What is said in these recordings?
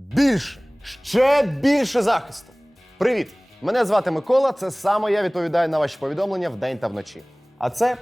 більше, ще більше захисту. Привіт! Мене звати Микола. Це саме я відповідаю на ваші повідомлення вдень та вночі. А це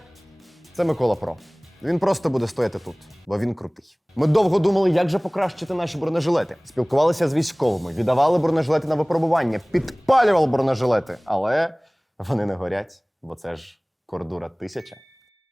це Микола Про. Він просто буде стояти тут, бо він крутий. Ми довго думали, як же покращити наші бронежилети. Спілкувалися з військовими, віддавали бронежилети на випробування, підпалювали бронежилети, але вони не горять, бо це ж кордура тисяча.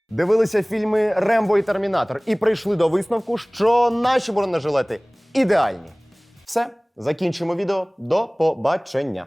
Дивилися фільми Рембо і Термінатор і прийшли до висновку, що наші бронежилети ідеальні. Все, закінчимо відео. До побачення.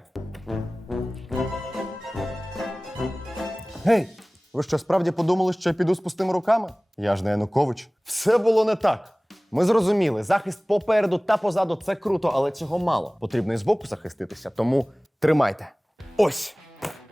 Гей, ви що справді подумали, що я піду з пустими руками? Я ж не Янукович. Все було не так. Ми зрозуміли, захист попереду та позаду це круто, але цього мало. Потрібно і збоку захиститися, тому тримайте. Ось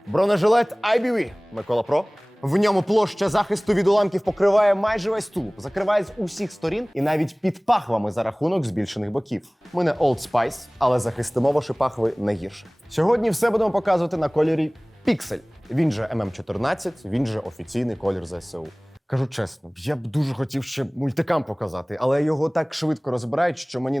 бронежилет IBV Микола Про. В ньому площа захисту від уламків покриває майже весь тулуб, закриває з усіх сторін і навіть під пахвами за рахунок збільшених боків. Ми не Old Spice, але захистимо ваші пахви не гірше. Сьогодні все будемо показувати на кольорі Pixel. Він же MM14, він же офіційний колір ЗСУ. Кажу чесно, я б дуже хотів ще мультикам показати, але його так швидко розбирають, що мені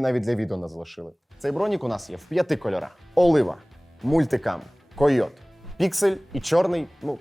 навіть для відео не залишили. Цей бронік у нас є в п'яти кольорах: олива, мультикам, койот, піксель і чорний. Ну,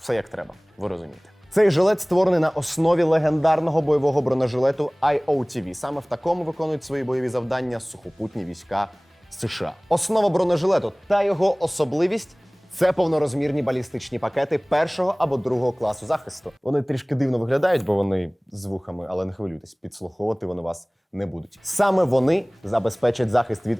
все як треба, ви розумієте. Цей жилет створений на основі легендарного бойового бронежилету IOTV. Саме в такому виконують свої бойові завдання сухопутні війська США. Основа бронежилету та його особливість це повнорозмірні балістичні пакети першого або другого класу захисту. Вони трішки дивно виглядають, бо вони з вухами, але не хвилюйтесь, підслуховувати вони вас не будуть. Саме вони забезпечать захист від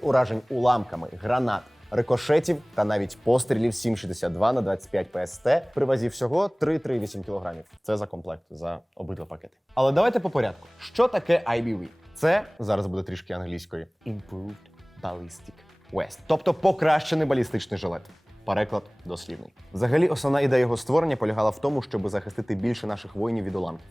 уражень уламками, гранат, рикошетів та навіть пострілів 7,62 на 25 ПСТ при вазі всього 3,3,8 кг. Це за комплект, за обидва пакети. Але давайте по порядку. Що таке IBV? Це зараз буде трішки англійської. Improved Ballistic Vest. тобто покращений балістичний жилет. Переклад дослівний. Взагалі, основна ідея його створення полягала в тому, щоб захистити більше наших воїнів від уламків.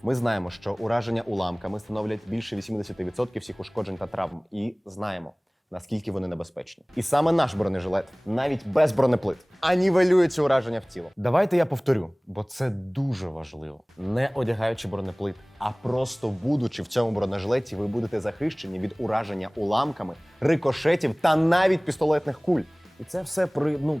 Ми знаємо, що ураження уламками становлять більше 80% всіх ушкоджень та травм, і знаємо. Наскільки вони небезпечні, і саме наш бронежилет, навіть без бронеплит, анівелює ці ураження в тіло. Давайте я повторю, бо це дуже важливо. Не одягаючи бронеплит, а просто будучи в цьому бронежилеті, ви будете захищені від ураження уламками, рикошетів та навіть пістолетних куль. І це все при ну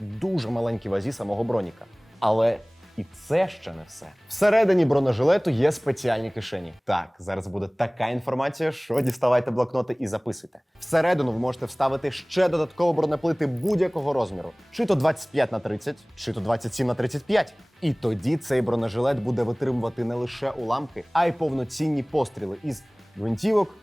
дуже маленькій вазі самого броніка. Але і це ще не все. Всередині бронежилету є спеціальні кишені. Так, зараз буде така інформація, що діставайте блокноти і записуйте. Всередину ви можете вставити ще додатково бронеплити будь-якого розміру, чи то 25 на 30, чи то 27 на 35. І тоді цей бронежилет буде витримувати не лише уламки, а й повноцінні постріли із гвинтівок,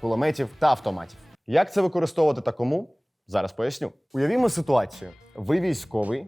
кулеметів та автоматів. Як це використовувати та кому? Зараз поясню. Уявімо ситуацію: ви військовий,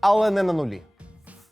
але не на нулі.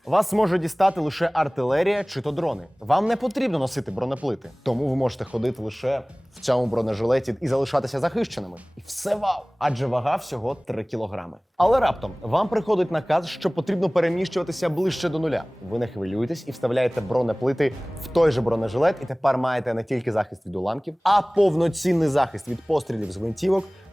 Вас може дістати лише артилерія чи то дрони. Вам не потрібно носити бронеплити, тому ви можете ходити лише в цьому бронежилеті і залишатися захищеними. І все вау! Адже вага всього 3 кілограми. Але раптом вам приходить наказ, що потрібно переміщуватися ближче до нуля. Ви не хвилюєтесь і вставляєте бронеплити в той же бронежилет, і тепер маєте не тільки захист від уламків, а повноцінний захист від пострілів з гвинтівок,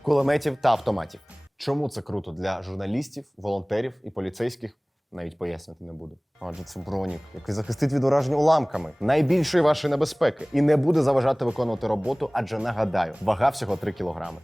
кулеметів та автоматів. Чому це круто для журналістів, волонтерів і поліцейських? Навіть пояснювати не буду. Адже це бронік, який захистить від уражень уламками найбільшої вашої небезпеки і не буде заважати виконувати роботу, адже нагадаю, вага всього 3 кілограми.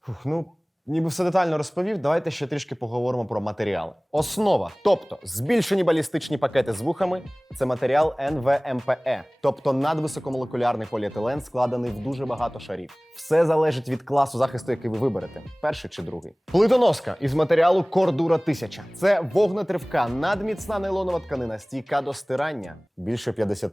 Фух, ну, ніби все детально розповів. Давайте ще трішки поговоримо про матеріали. Основа, тобто збільшені балістичні пакети з вухами, це матеріал НВМПЕ, тобто надвисокомолекулярний поліетилен, складений в дуже багато шарів. Все залежить від класу захисту, який ви виберете: перший чи другий. Плитоноска із матеріалу Кордура 1000. Це вогнетривка, надміцна нейлонова тканина, стійка до стирання більше 50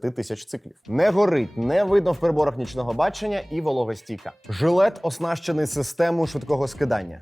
тисяч циклів. Не горить, не видно в приборах нічного бачення і вологостійка. Жилет оснащений системою швидкого скидання.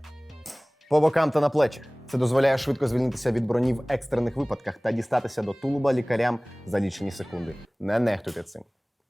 По бокам та на плечах. Це дозволяє швидко звільнитися від броні в екстрених випадках та дістатися до тулуба лікарям за лічені секунди. Не нехтуйте цим,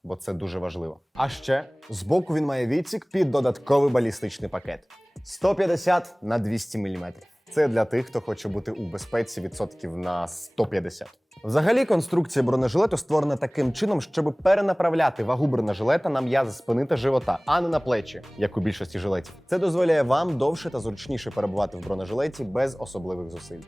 бо це дуже важливо. А ще збоку він має відсік під додатковий балістичний пакет 150 на 200 мм. Це для тих, хто хоче бути у безпеці відсотків на 150. Взагалі, конструкція бронежилету створена таким чином, щоб перенаправляти вагу бронежилета на м'язи спини та живота, а не на плечі, як у більшості жилетів. Це дозволяє вам довше та зручніше перебувати в бронежилеті без особливих зусиль.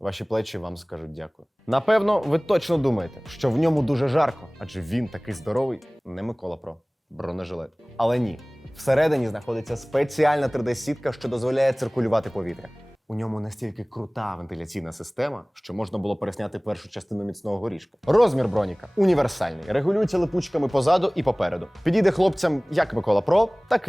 Ваші плечі вам скажуть дякую. Напевно, ви точно думаєте, що в ньому дуже жарко, адже він такий здоровий, не Микола Про. бронежилет. Але ні. Всередині знаходиться спеціальна 3D-сітка, що дозволяє циркулювати повітря. У ньому настільки крута вентиляційна система, що можна було пересняти першу частину міцного горішка. Розмір броніка універсальний, регулюється липучками позаду і попереду. Підійде хлопцям як Микола Про, так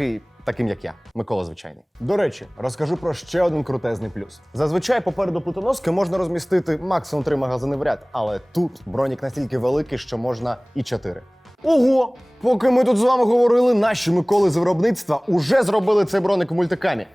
і таким, як я, Микола звичайний. До речі, розкажу про ще один крутезний плюс. Зазвичай попереду плитоноски можна розмістити максимум три магазини в ряд, але тут бронік настільки великий, що можна і чотири. Ого! Поки ми тут з вами говорили, наші Миколи з виробництва уже зробили цей броник в мультикамі.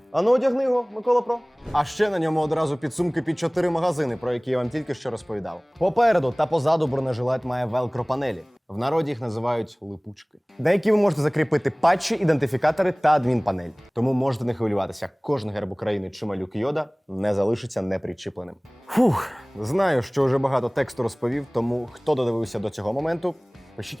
А ну одягни його, Микола Про. А ще на ньому одразу підсумки під чотири магазини, про які я вам тільки що розповідав. Попереду та позаду бронежилет має велкро-панелі. В народі їх називають липучки. Деякі ви можете закріпити патчі, ідентифікатори та адмінпанель. Тому можете не хвилюватися. Кожен герб України чи малюк Йода не залишиться непричіпленим. Фух, знаю, що вже багато тексту розповів, тому хто додивився до цього моменту, пишіть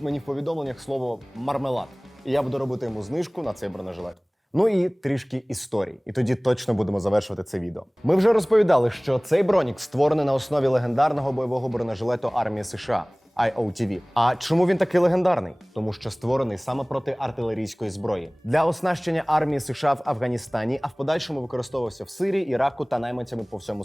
мені в повідомленнях слово мармелад, і я буду робити йому знижку на цей бронежилет. Ну і трішки історій, і тоді точно будемо завершувати це відео. Ми вже розповідали, що цей бронік створений на основі легендарного бойового бронежилету армії США. IOTV. А чому він такий легендарний? Тому що створений саме проти артилерійської зброї для оснащення армії США в Афганістані, а в подальшому використовувався в Сирії, Іраку та найманцями по всьому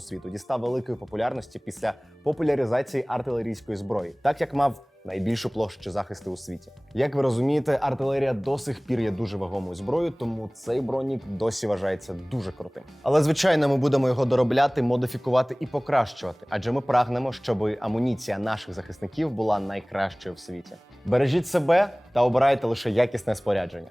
світу. Дістав великої популярності після популяризації артилерійської зброї, так як мав найбільшу площу захисту у світі. Як ви розумієте, артилерія до сих пір є дуже вагомою зброєю, тому цей бронік досі вважається дуже крутим. Але звичайно, ми будемо його доробляти, модифікувати і покращувати, адже ми прагнемо, щоб амуніція наших захисників була найкращою в світі. Бережіть себе та обирайте лише якісне спорядження.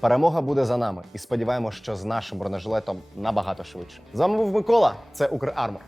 Перемога буде за нами, і сподіваємося, що з нашим бронежилетом набагато швидше. З вами був Микола. Це Укрармор.